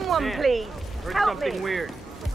Someone, Dan, please. Heard help something me. weird.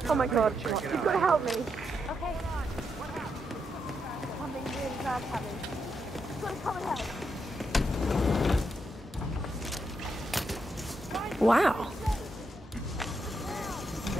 Oh my god. Check You've got to help me. Okay. Something really bad happened. You've got to come and help. Wow.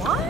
What?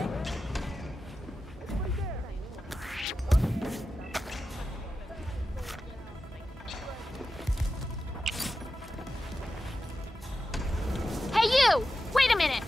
Hey, you! Wait a minute!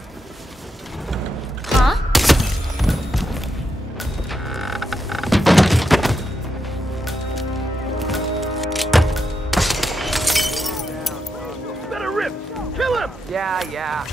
Yeah, yeah.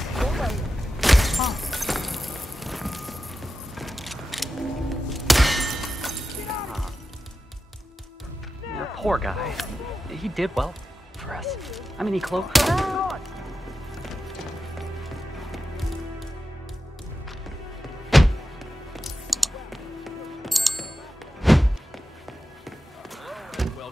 The poor guy. He did well for us. I mean, he cloaked.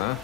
Huh?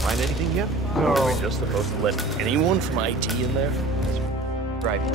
Find anything yet? No. Are we just supposed to let anyone from IT in there? Right. You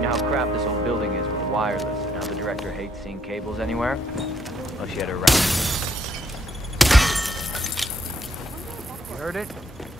know how crap this old building is with the wireless. Now the director hates seeing cables anywhere. Well, she had her router. You heard it?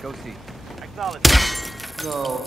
Go see. Acknowledge. No,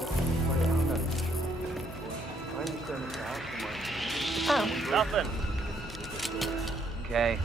I, I'm not sure. I understand the outcome. Nothing. Okay.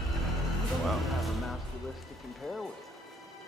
Well, have a master list to compare with.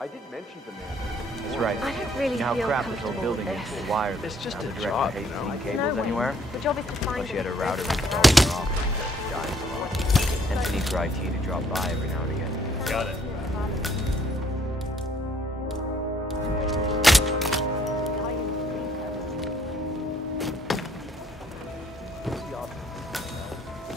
I did mention to man. That's right. I don't really You know how feel crap this old comfortable building with is this. with the. It's just a the director job, hates you know? seeing No cables way. anywhere. The job is to find Well, she had her them. router installed in her office. Died. And she needs her IT to drop by every now and again. Got it.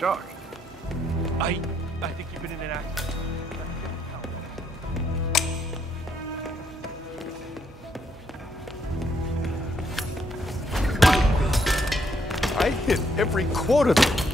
Shock. I, I think you've been in an accident. I hit every quarter of it.